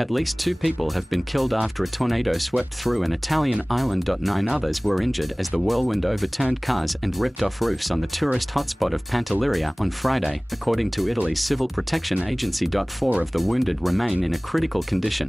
At least two people have been killed after a tornado swept through an Italian island. Nine others were injured as the whirlwind overturned cars and ripped off roofs on the tourist hotspot of Pantelleria on Friday, according to Italy's civil protection agency. Four of the wounded remain in a critical condition.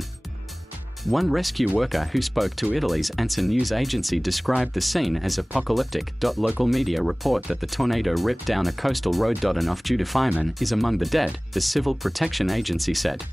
One rescue worker who spoke to Italy's ANSA news agency described the scene as apocalyptic. Local media report that the tornado ripped down a coastal road. An off-duty fireman is among the dead, the Civil Protection Agency said.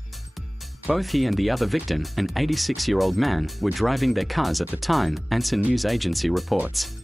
Both he and the other victim, an 86-year-old man, were driving their cars at the time, ANSA news agency reports.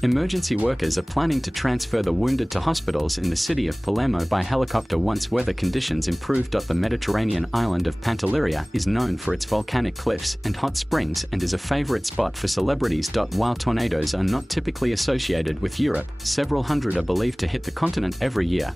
Emergency workers are planning to transfer the wounded to hospitals in the city of Palermo by helicopter once weather conditions improve. The Mediterranean island of Pantelleria is known for its volcanic cliffs and hot springs and is a favorite spot for celebrities. While tornadoes are not typically associated with Europe, several hundred are believed to hit the continent every year.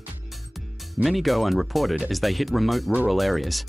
Many go unreported as they hit remote rural areas.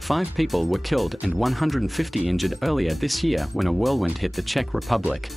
Five people were killed and 150 injured earlier this year when a whirlwind hit the Czech Republic.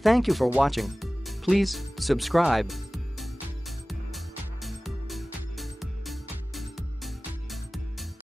Thank you for watching. Please subscribe